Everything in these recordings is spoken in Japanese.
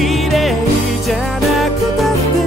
綺麗じゃなくたって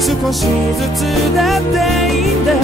少しずつだっていいんだ。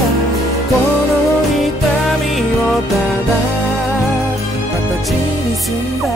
この痛みをただ形にすんだ。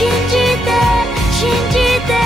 信じて信じて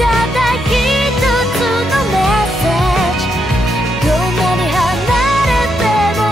ただ一つのメッセージ。どんなに離れても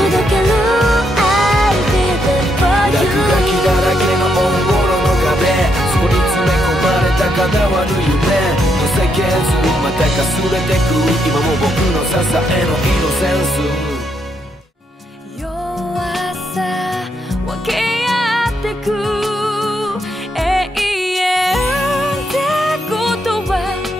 届ける I'll be there for you 落書きだらけのオンゴロの壁。そこに詰め込まれたかなわぬ夢。の世間をまたかすれてく。今も僕の支えのイノセンス。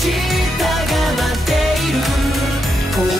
日が待っている。怖く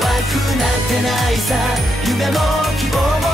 なってないさ。夢も希望も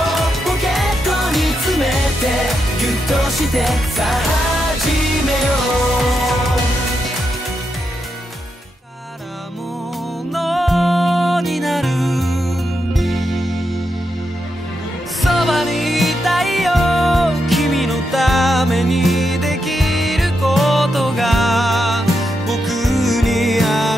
ポケットに詰めて。ギュッとしてさ。あ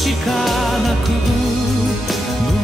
しかなく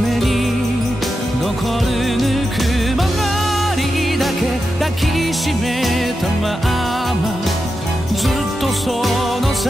胸に残るぬくもりだけ抱きしめたままずっとその先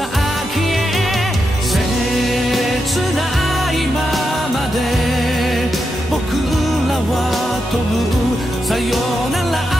へ切ないままで僕らは飛ぶさよなら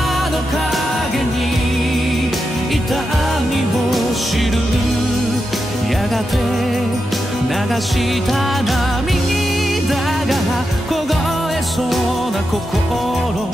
流した涙が凍えそうな心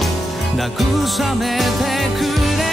慰めてくれ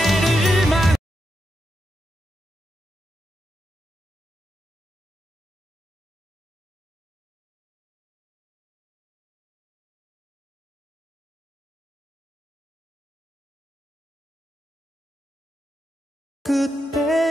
くって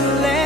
to let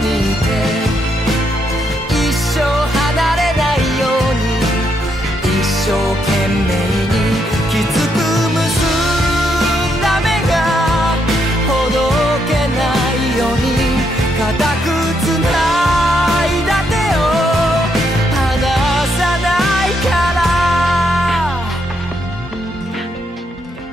にいて